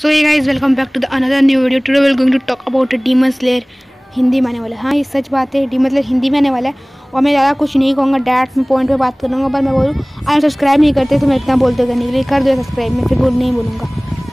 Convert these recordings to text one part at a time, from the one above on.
सो ये guys welcome back to the another new video today we going to talk about demon slayer Hindi में आने वाला है। ये सच बात है। स्लेयर हिंदी में आने वाला है। और मैं ज़्यादा कुछ नहीं कहूँगा। डैट में पॉइंट पे बात करूँगा पर मैं बोलूँ आप सब्सक्राइब नहीं करते तो मैं इतना बोलते करने के लिए कर दो सब्सक्राइब मैं, फिर बोल, नहीं बोलूँगा।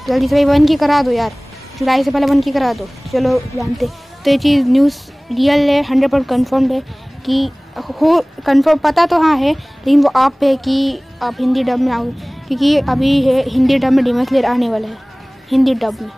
जल्दी से भाई वन की करा दो यार। जुलाई से पहले वन की करा दो। चलो, जानते तो ये चीज़ न्यूज़ रियल है हंड्रेड परसेंट कन्फर्म्ड है कि हो कन्फर्म पता तो हाँ है, लेकिन वो आप पे कि आप हिंदी डब में आओ क्योंकि अभी है, हिंदी डब में डीमन लेर आने वाला है। हिंदी डब में।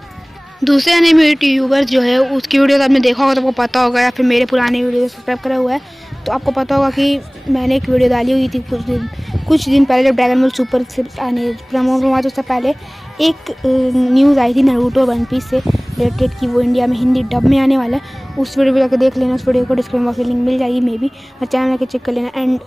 दूसरे में यूट्यूबर जो है, उसकी वीडियो आपने देखा होगा तो आपको पता होगा या फिर मेरे पुराने वीडियो सब्सक्राइब करा हुआ है तो आपको पता होगा कि मैंने एक वीडियो डाली हुई थी कुछ दिन कुछ दिन पहले जब ड्रैगन बॉल सुपर से आने प्रमो प्रमो उससे पहले एक न्यूज़ आई थी नरूटो वन पीस से रिलेटेड कि वो इंडिया में हिंदी डब में आने वाला है। उस वीडियो को जाकर देख लेना, उस वीडियो को डिस्क्रिप्शन बॉक्स में लिंक मिल जाएगी मे बी और चैनल आके चेक कर लेना। एंड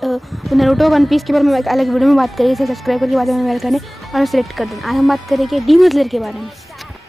नरूटो वन पीस के बारे में एक अलग वीडियो में बात इसे सब्सक्राइब करके बाद में करने और सेलेक्ट कर देना। आज हम बात करेंगे डी मजलर के बारे में।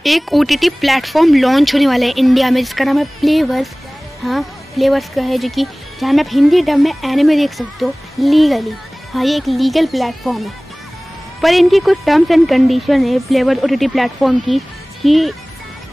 एक ओ टी प्लेटफॉर्म लॉन्च होने वाला है इंडिया में, जिसका नाम है प्लेवर्स हाँ प्लेवर्स का है जो कि, जहाँ आप हिंदी डब में एनिमे देख सकते हो लीगली हाँ ये एक लीगल प्लेटफॉर्म है। पर इनकी कुछ टर्म्स एंड कंडीशन है फ्लेवर ओ टी प्लेटफॉर्म की, कि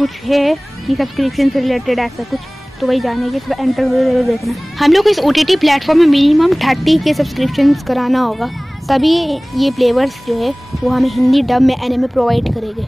कुछ है कि सब्सक्रिप्शन से रिलेटेड ऐसा कुछ तो वही जाने के थोड़ा एंटर ज़रूर देखना। हम लोग को इस ओ टी प्लेटफॉर्म में मिनिमम थर्टी के सब्सक्रिप्शन कराना होगा। तभी ये फ्लेवर्स जो है, वो हमें हिंदी डब में एनिमे प्रोवाइड करेंगे।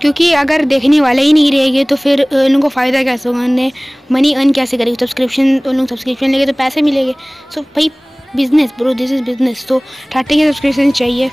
क्योंकि अगर देखने वाले ही नहीं रहेंगे तो फिर उन लोगों को फ़ायदा कैसे होगा? उन्हें मनी अर्न कैसे करेगी? सब्सक्रिप्शन उन लोग सब्सक्रिप्शन लेंगे तो पैसे मिलेंगे। सो भाई business bro this is business तो थर्टी के सब्सक्रिप्शन चाहिए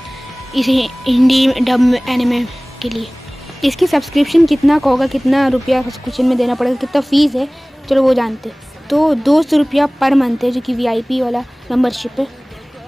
इसी हिंदी डब एनिमे के लिए। इसकी सब्सक्रिप्शन कितना का होगा, कितना रुपया सब्सक्रिप्शन में देना पड़ेगा, कितना फ़ीस है, चलो वो जानते तो दो सौ रुपया पर मंथ है, जो कि वीआईपी वाला मेम्बरशिप है।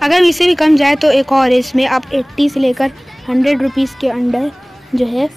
अगर इससे भी कम जाए तो एक और इसमें आप एट्टी से लेकर हंड्रेड रुपीज़ के अंडर जो है,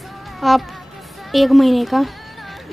आप एक महीने का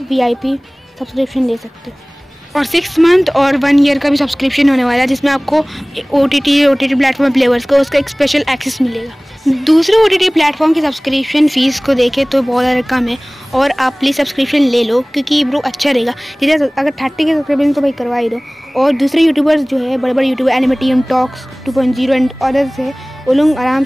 वीआईपी सब्सक्रिप्शन ले सकते हो। और सिक्स मंथ और वन ईयर का भी सब्सक्रिप्शन होने वाला है, जिसमें आपको O T T O T T platform flavours का उसका एक स्पेशल एक्सेस मिलेगा। दूसरे ओ टी प्लेटफॉर्म की सब्सक्रिप्शन फ़ीस को देखें तो बहुत कम है। और आप प्लीज़ सब्सक्रिप्शन ले लो, क्योंकि ब्रो अच्छा रहेगा। जैसे अगर थर्टी के सब्सक्रिप्शन तो भाई करवा ही दो। और दूसरे यूट्यूबर्स जो है बड़े बड़े YouTuber Animetium talks two point zero and others है, वो लोग आराम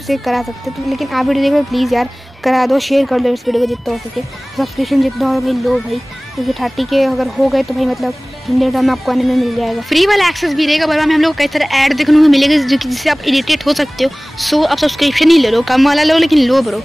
से करा सकते तो लेकिन आप वीडियो देखो प्लीज़ यार, करा दो शेयर कर दो इस वीडियो को जितना हो सके। सब्सक्रिप्शन जितना हो भाई लो भाई, क्योंकि थर्टी के अगर हो गए तो भाई मतलब हिंदी में आपको आने में मिल जाएगा। फ्री वाला एक्सेस भी रहेगा बड़ा में हम लोग कई सारे ऐड देखने को मिलेगा जिससे आप इरीटेट हो सकते हो। सो आप सब्सक्रिप्शन ही ले लो, कम वाला लो, लेकिन लो ब्रो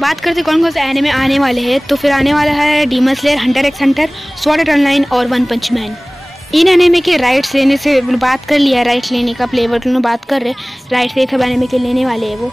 बात करते कौन कौन से एनिमे आने वाले हैं। तो फिर आने वाला है demon slayer hunter x hunter sword online और वन पंच मैन इन एनिमे के राइट्स लेने से बात कर लिया राइट्स लेने का प्लेवर के बात कर रहे राइट्स एक सब एनिमे के लेने वाले हैं वो।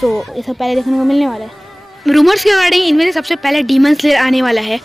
सो ये सब पहले देखने को मिलने वाला है। रूमर्स के अकॉर्डिंग इनमें से सबसे पहले डीमन स्लेयर आने वाला है।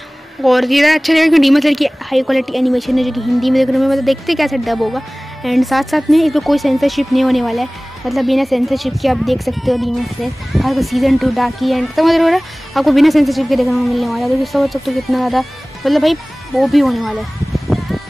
और ज़्यादा अच्छा लगेगा क्योंकि स्लेयर की हाई क्वालिटी एनिमेशन है जो कि हिंदी में देखने में मतलब देखते कैसे डब होगा। एंड साथ साथ में इसमें कोई सेंसरशिप नहीं होने वाला है। मतलब बिना सेंसरशिप के आप देख सकते हो डीमन स्लेयर आपको सीज़न टू डाकी एंड समझ रहे हो, आपको बिना सेंसरशिप के देखने को मिलने वाला है। तो समझ सकते हो कितना ज़्यादा मतलब भाई, वो भी होने वाला है।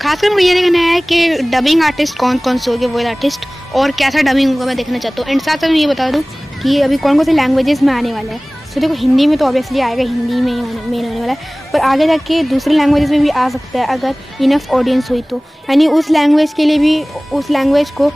खासकर मुझे ये देखना है कि डबिंग आर्टिस्ट कौन कौन से होंगे वॉइस आर्टिस्ट और कैसा डबिंग होगा मैं देखना चाहता हूँ। एंड साथ साथ मैं ये बता दूँ कि अभी कौन कौन से लैंग्वेजेस में आने वाला है। सो देखो, हिंदी में तो ऑब्वियसली आएगा, हिंदी में ही मेन होने वाला है। पर आगे जाके दूसरे लैंग्वेजेस में भी आ सकता है, अगर इनफ ऑडियंस हुई तो। यानी उस लैंग्वेज के लिए भी, उस लैंग्वेज को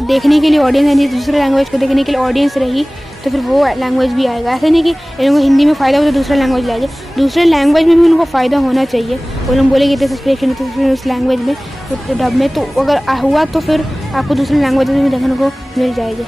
देखने के लिए ऑडियंस यानी दूसरे लैंग्वेज को देखने के लिए ऑडियंस रही तो फिर वो लैंग्वेज भी आएगा। ऐसा नहीं कि इन लोगों को हिंदी में फ़ायदा हो तो दूसरा लैंग्वेज लाएँगे दूसरे लैंग्वेज में भी उनको फ़ायदा होना चाहिए। वो लोग बोलेंगे इतने सब्सक्रिप्शन तो उस लैंग्वेज में तो डब में तो अगर हुआ तो फिर आपको दूसरे लैंग्वेज में भी देखने को मिल जाएगी।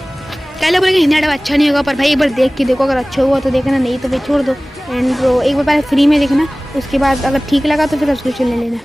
पहले बोलेंगे हिंदी अच्छा नहीं होगा, पर भाई एक बार देख के देखो, अगर अच्छा हुआ तो देखना, नहीं तो फिर छोड़ दो। एंड एक बार पहले फ्री में देखना, उसके बाद अगर ठीक लगा तो फिर सब्सक्रिप्शन ले लेना।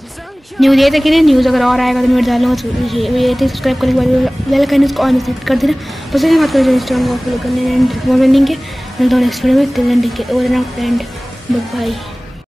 न्यूज़ ये तक न्यूज़ अगर और आएगा तो मैं डालूँगा सब्सक्राइब करने के बाद वेल करने इसको ऑन सेट कर देना। बस ये बात करें इंस्टाग्राम को फॉलो करने। एंड लिंक है नेक्स्ट वीडियो में एंड बाय